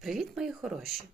Привіт, мої хороші!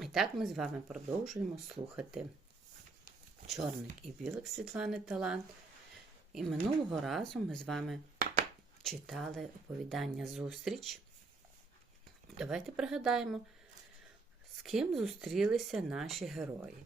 І так ми з вами продовжуємо слухати Чорник і білик Світлани Талант. І минулого разу ми з вами читали оповідання Зустріч. Давайте пригадаємо, з ким зустрілися наші герої.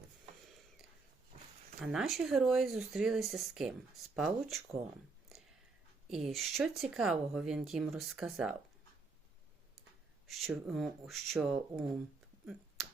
А наші герої зустрілися з ким? З павучком. І що цікавого він їм розказав? Що, ну, що у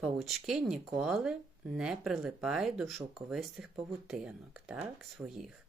павучки ніколи не прилипають до шовковистих павутинок так, своїх.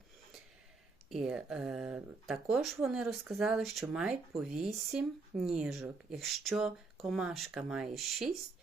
І е, також вони розказали, що мають по 8 ніжок. Якщо комашка має 6,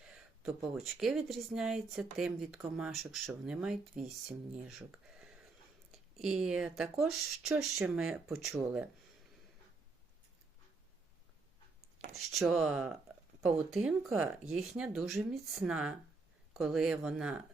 то павучки відрізняються тим від комашок, що вони мають 8 ніжок. І також, що ще ми почули? Що павутинка їхня дуже міцна, коли вона,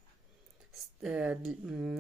е,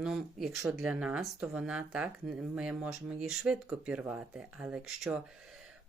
ну, якщо для нас, то вона так, ми можемо її швидко пірвати. Але якщо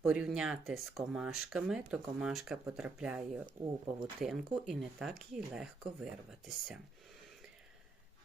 порівняти з комашками, то комашка потрапляє у павутинку і не так їй легко вирватися.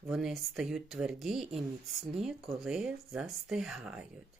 Вони стають тверді і міцні, коли застигають.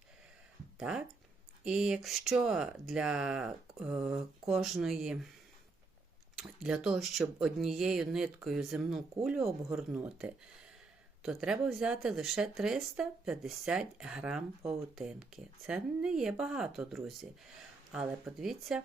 Так? І якщо для е, кожної, для того, щоб однією ниткою земну кулю обгорнути, то треба взяти лише 350 грам павутинки. Це не є багато, друзі. Але подивіться,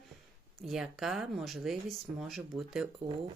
яка можливість може бути у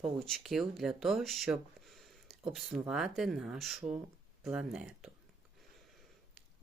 паучків для того, щоб обснувати нашу планету.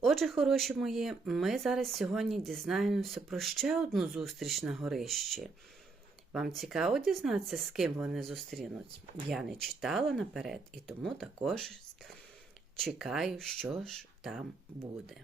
Отже, хороші мої, ми зараз сьогодні дізнаємося про ще одну зустріч на горищі. Вам цікаво дізнатися, з ким вони зустрінуть? Я не читала наперед і тому також чекаю, що ж там буде.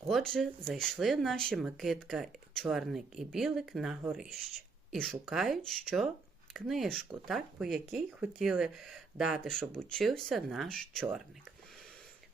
Отже, зайшли наші Микитка, чорник і білик на горище і шукають, що книжку, так, по якій хотіли дати, щоб учився наш чорник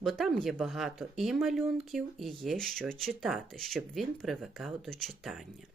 бо там є багато і малюнків, і є що читати, щоб він привикав до читання.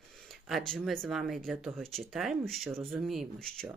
Адже ми з вами для того читаємо, що розуміємо, що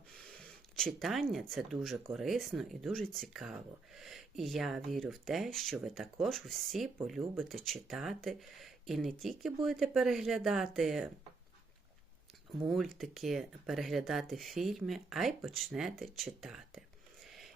читання це дуже корисно і дуже цікаво. І я вірю в те, що ви також всі полюбите читати і не тільки будете переглядати мультики, переглядати фільми, а й почнете читати.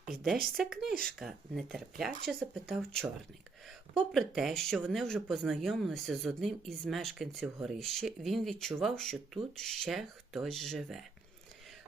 І де ж ця книжка? нетерпляче запитав чорник. Попри те, що вони вже познайомилися з одним із мешканців горища, він відчував, що тут ще хтось живе.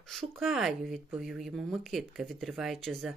Шукаю, відповів йому Микитка, відриваючи за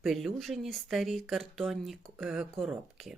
пелюжені старі картонні е, коробки.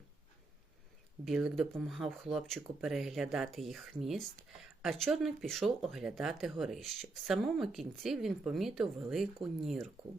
Білик допомагав хлопчику переглядати їх міст, а чорник пішов оглядати горище. В самому кінці він помітив велику нірку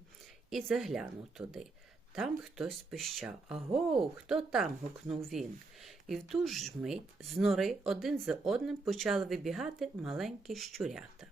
і заглянув туди. Там хтось пищав. Аго, хто там? гукнув він. І в ту ж мить з нори один за одним почали вибігати маленькі щурята.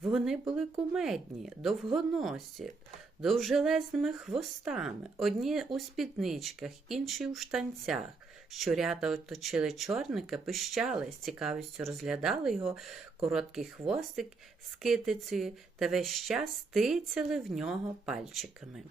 Вони були кумедні, довгоносі, довжелезними хвостами, одні у спідничках, інші у штанцях. Щурята оточили чорника, пищали, з цікавістю розглядали його короткий хвостик з китицею та весь час тицяли в нього пальчиками.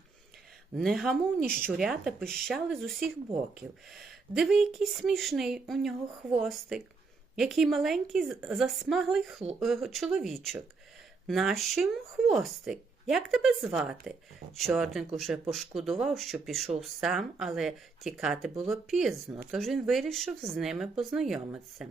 Негамовні щурята пищали з усіх боків. Диви, який смішний у нього хвостик, який маленький засмаглий хло... чоловічок. Нащо йому хвостик? Як тебе звати? Чорник уже пошкодував, що пішов сам, але тікати було пізно, тож він вирішив з ними познайомитися.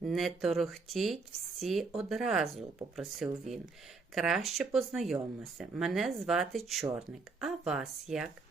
Не торохтіть всі одразу, попросив він. Краще познайомимося. Мене звати Чорник, а вас як?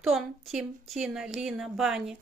Том, Тім, Тіна, Ліна, Бані.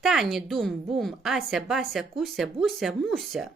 Тані, Дум, Бум, Ася, Бася, Куся, Буся, Муся.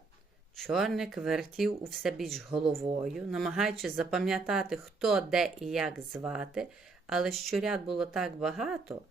Чорник вертів у все більш головою, намагаючись запам'ятати, хто де і як звати, але щурят було так багато.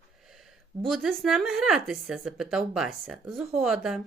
Буде з нами гратися? запитав Бася. Згода.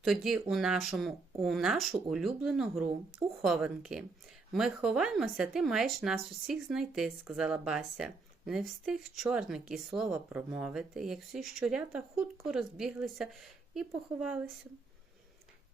Тоді у нашому, у нашу улюблену гру, у хованки. Ми ховаємося, ти маєш нас усіх знайти, сказала Бася. Не встиг чорник і слова промовити, як всі щурята хутко розбіглися і поховалися.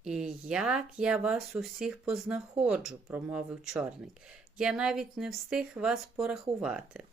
І як я вас усіх познаходжу, промовив чорник. Я навіть не встиг вас порахувати.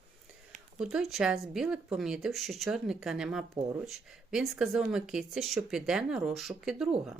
У той час Білик помітив, що чорника нема поруч. Він сказав Микитці, що піде на розшуки друга.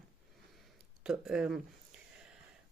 То, ем,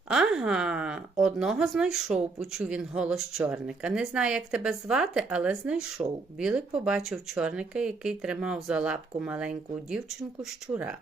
Ага, одного знайшов, почув він голос чорника. Не знаю, як тебе звати, але знайшов. Білик побачив чорника, який тримав за лапку маленьку дівчинку щура.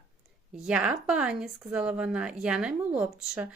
Я, пані, сказала вона, я наймолодша.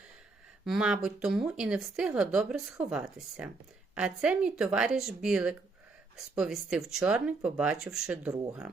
Мабуть, тому і не встигла добре сховатися. А це мій товариш Білик, сповістив чорник, побачивши друга.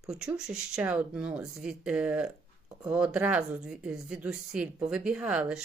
Почувши ще одну звід, е, одразу зві- звідусіль повибігали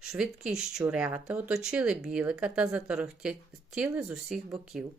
швидкі щурята, оточили білика та заторохтіли з усіх боків.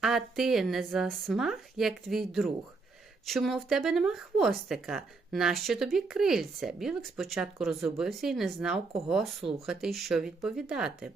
А ти не засмаг, як твій друг? Чому в тебе нема хвостика? Нащо тобі крильця? Білик спочатку розгубився і не знав, кого слухати і що відповідати.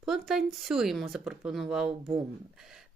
Потанцюємо, запропонував Бум.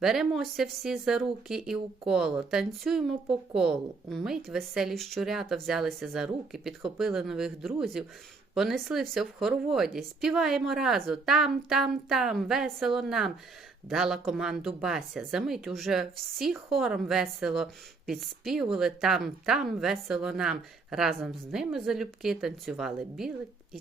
Беремося всі за руки і у коло, танцюємо по колу. Умить веселі щурята взялися за руки, підхопили нових друзів, понеслися в хороводі. Співаємо разу там, там, там, весело нам. Дала команду Бася. Замить уже всі хором весело підспівали там, там, весело нам. Разом з ними залюбки танцювали білик і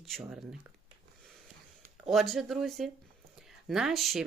чорник. Отже, друзі, наші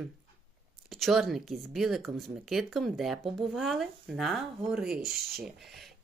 чорники з біликом, з Микитком де побували? На горищі.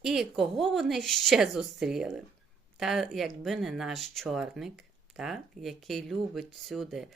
І кого вони ще зустріли? Та якби не наш чорник, так, який любить всюди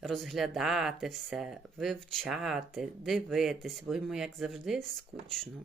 розглядати все, вивчати, дивитись, бо йому, як завжди, скучно,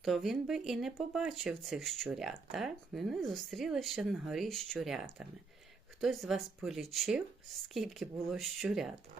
то він би і не побачив цих щурят. так? Вони зустріли ще на горі з щурятами. Хтось з вас полічив, скільки було щурят?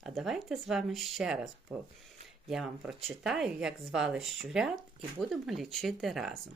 А давайте з вами ще раз по... я вам прочитаю, як звали щурят, і будемо лічити разом.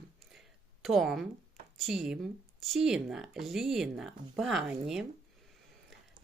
Том, Тім, Тіна, Ліна, Бані,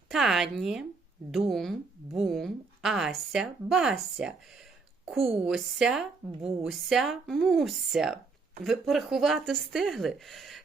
Тані, Дум, Бум, Ася, Бася, Куся, Буся, Муся. Ви порахувати встигли?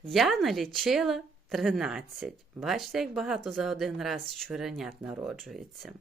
Я налічила 13. Бачите, як багато за один раз щуренят народжується.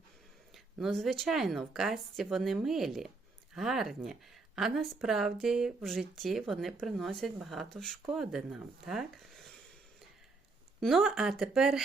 Ну, звичайно, в казці вони милі, гарні, а насправді в житті вони приносять багато шкоди нам, так? Ну, а тепер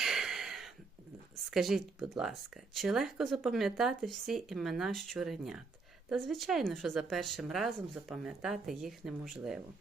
скажіть, будь ласка, чи легко запам'ятати всі імена щуренят? Та, звичайно, що за першим разом запам'ятати їх неможливо.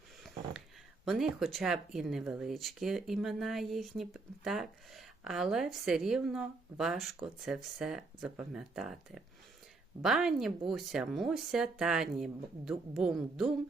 Вони хоча б і невеличкі імена їхні, так, але все рівно важко це все запам'ятати. Бані, буся, муся, тані, бум-дум,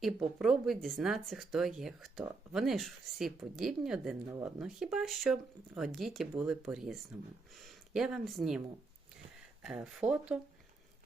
і попробуй дізнатися, хто є хто. Вони ж всі подібні один на одного, хіба що одіті були по-різному. Я вам зніму е, фото,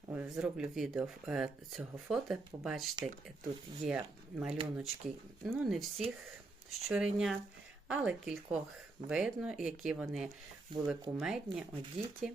зроблю відео е, цього фото. Побачите, тут є малюночки, ну, не всіх щуренят, але кількох видно, які вони були кумедні, одіті.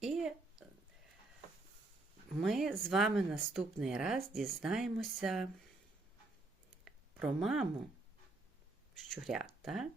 І ми з вами наступний раз дізнаємося про маму щурят. Так?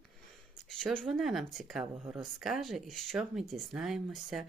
Що ж вона нам цікавого розкаже і що ми дізнаємося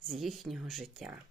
з їхнього життя.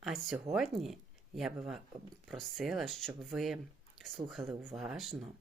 А сьогодні я би вас просила, щоб ви слухали уважно,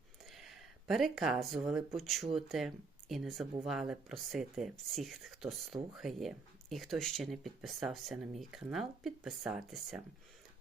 переказували почути і не забували просити всіх, хто слухає, і хто ще не підписався на мій канал, підписатися.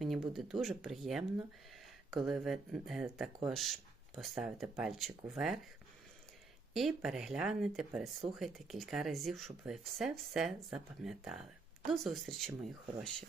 Мені буде дуже приємно, коли ви е, також поставите пальчик уверх і переглянете, переслухайте кілька разів, щоб ви все-все запам'ятали. До зустрічі, мої хороші!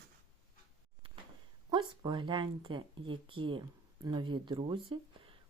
Ось погляньте, які нові друзі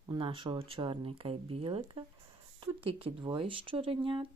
у нашого чорника і білика. Тут тільки двоє щуренят,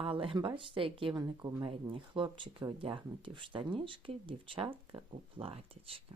але бачите, які вони кумедні. Хлопчики одягнуті в штанішки, дівчатка у платячка.